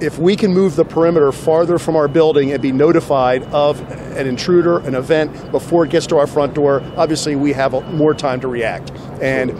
if we can move the perimeter farther from our building and be notified of an intruder, an event, before it gets to our front door, obviously we have more time to react. And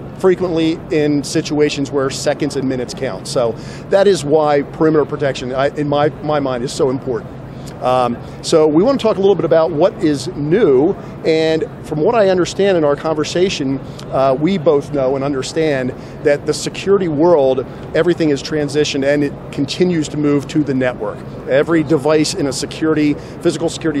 frequently in situations where seconds and minutes count. So that is why perimeter protection, in my, my mind, is so important. Um, so we want to talk a little bit about what is new, and from what I understand in our conversation, uh, we both know and understand that the security world, everything is transitioned and it continues to move to the network. Every device in a security, physical security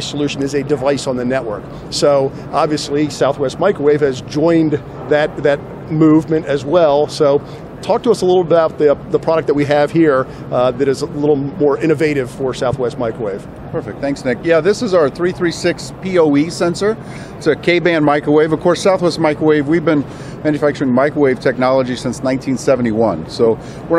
solution is a device on the network. So obviously Southwest Microwave has joined that, that movement as well. So talk to us a little about the, the product that we have here uh, that is a little more innovative for Southwest Microwave. Perfect, thanks Nick. Yeah, this is our 336 PoE sensor. It's a K-band microwave. Of course, Southwest Microwave, we've been manufacturing microwave technology since 1971. So we're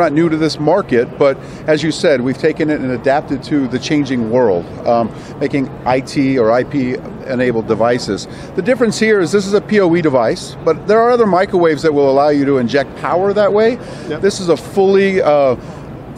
not new to this market, but as you said, we've taken it and adapted to the changing world, um, making IT or IP enabled devices. The difference here is this is a PoE device, but there are other microwaves that will allow you to inject power that way. Yep. This is a fully uh,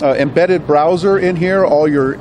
uh, embedded browser in here. All your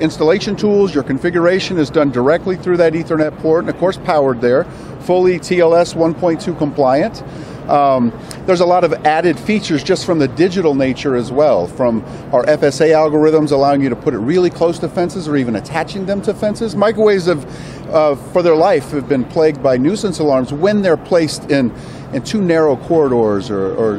installation tools, your configuration is done directly through that Ethernet port, and of course powered there, fully TLS 1.2 compliant. Um, there's a lot of added features just from the digital nature as well, from our FSA algorithms allowing you to put it really close to fences or even attaching them to fences. Microwaves have, uh, for their life, have been plagued by nuisance alarms when they're placed in in too narrow corridors or, or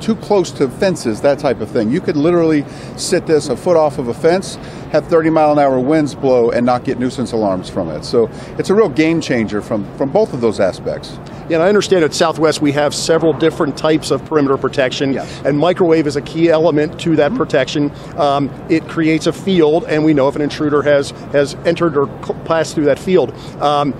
too close to fences, that type of thing. You could literally sit this a foot off of a fence, have 30 mile an hour winds blow and not get nuisance alarms from it. So it's a real game changer from, from both of those aspects. Yeah, and I understand at Southwest we have several different types of perimeter protection, yes. and microwave is a key element to that mm -hmm. protection. Um, it creates a field, and we know if an intruder has, has entered or passed through that field. Um,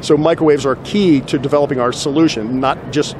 so microwaves are key to developing our solution, not just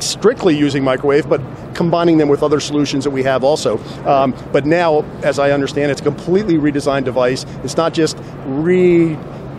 strictly using microwave, but combining them with other solutions that we have also. Um, but now, as I understand, it's a completely redesigned device. It's not just re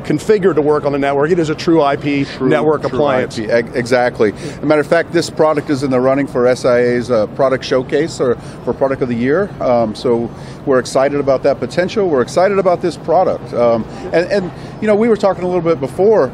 configured to work on the network. It is a true IP true, network true appliance. IP. exactly. As a matter of fact, this product is in the running for SIA's uh, product showcase or for product of the year. Um, so we're excited about that potential. We're excited about this product. Um, and, and, you know, we were talking a little bit before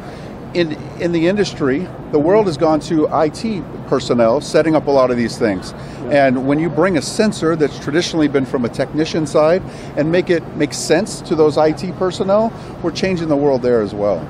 in, in the industry, the world has gone to IT personnel setting up a lot of these things. And when you bring a sensor that's traditionally been from a technician side and make it make sense to those IT personnel, we're changing the world there as well.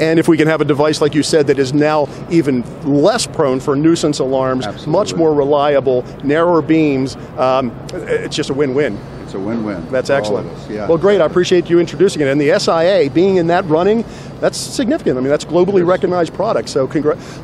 And if we can have a device, like you said, that is now even less prone for nuisance alarms, Absolutely. much more reliable, narrower beams, um, it's just a win-win. It's a win-win. That's excellent. yeah. Well, great. I appreciate you introducing it. And the SIA being in that running, that's significant. I mean, that's globally recognized product. So,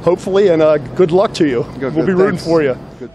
hopefully, and uh, good luck to you. Good, we'll good. be rooting Thanks. for you. Good.